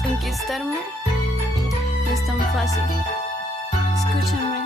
conquistarme no es tan fácil. Escúchame.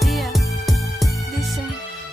Tía, dice,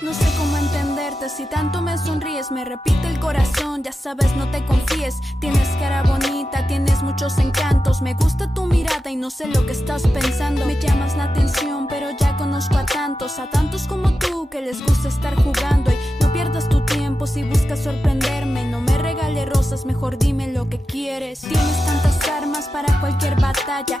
no sé cómo entenderte. Si tanto me sonríes, me repite el corazón. Ya sabes, no te confíes. Tienes cara bonita, tienes muchos encantos. Me gusta tu mirada y no sé lo que estás pensando. Me llamas la atención, pero ya conozco a tantos, a tantos como tú que les gusta estar jugando. Y no pierdas tu tiempo si buscas sorprenderme. No me regales rosas, mejor dime lo que quieres. Tienes tantas armas para cualquier batalla.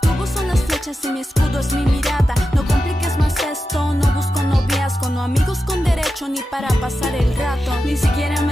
Tu voz son las flechas y mi escudo es mi mirada. No compliques más esto, no busco noviazgo, no amigos con derecho ni para pasar el rato. Ni siquiera menciones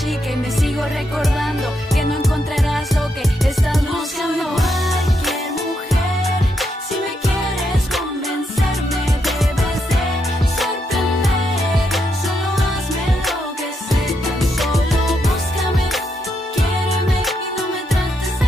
chica en y me sigo recordando que no encontrarás lo que estás buscando. Cualquier mujer, si me quieres convencer, me debes de sorprender. Solo hazme lo que sé, solo búscame, quiéreme y no me trates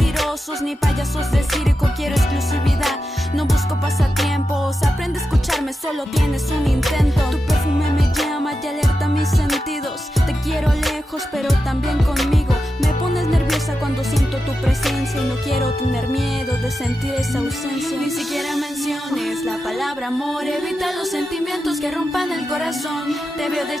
mentirosos ni payasos de circo, quiero exclusividad. No busco pasatiempos, aprende a escucharme, solo tienes un intento. Tu perfume me llama y alerta mis sentidos. Te quiero lejos, pero también conmigo. Me pones nerviosa cuando siento tu presencia y no quiero tener miedo de sentir esa ausencia. Ni siquiera menciones palabra amor, evita los sentimientos que rompan el corazón. Te veo de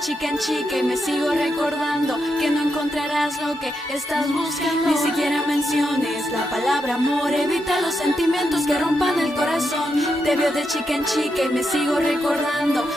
chica en chica y me sigo recordando que no encontrarás lo que estás buscando. Ni siquiera menciones la palabra amor, evita los sentimientos que rompan el corazón. Te veo de chica en chica y me sigo recordando